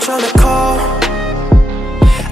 trying to call.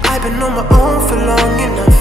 I've been on my own for long enough.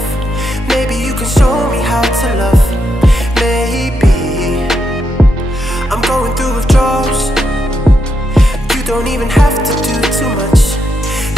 Maybe you can show me how to love. Maybe. I'm going through withdrawals. You don't even have to do too much.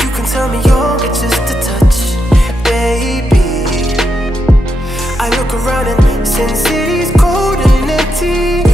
You can tell me you'll just a touch. Baby I look around and since it is cold and empty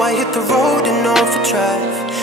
I hit the road in overdrive.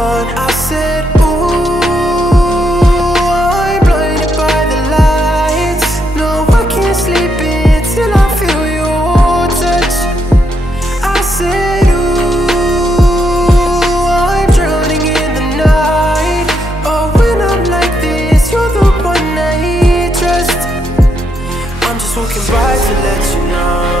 to let you know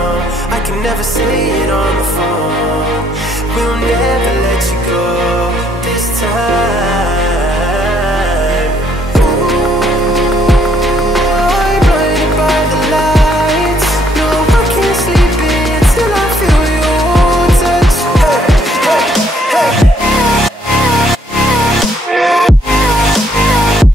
I can never say it.